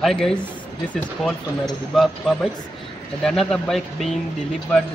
Hi guys, this is Paul from Nairobi Bar Bar Bikes and another bike being delivered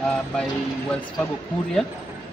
uh, by Wells Fargo Courier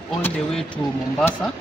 all the way to Mombasa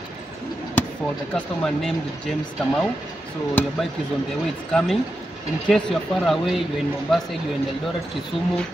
for the customer named James Kamau. So your bike is on the way, it's coming. In case you are far away, you're in Mombasa, you're in Eldoret, Kisumu,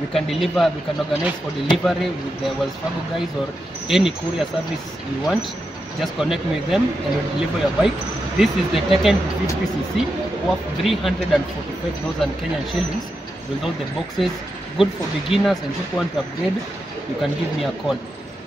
we can deliver, we can organize for delivery with the Wells Fargo guys or any courier service you want. Just connect me with them and we'll deliver your bike. This is the Tekken 250cc worth 345,000 Kenyan shillings with all the boxes. Good for beginners and people want to upgrade, you can give me a call.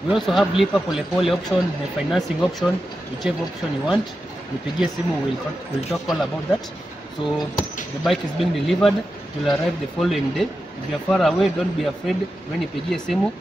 We also have lipa polepole option, the financing option, whichever option you want. Nipigie simu, we'll, we'll talk all about that. So the bike is being delivered, it will arrive the following day. If you're far away, don't be afraid. When you nipigie simu,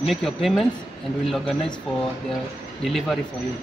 make your payments and we'll organize for the delivery for you.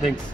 Thanks.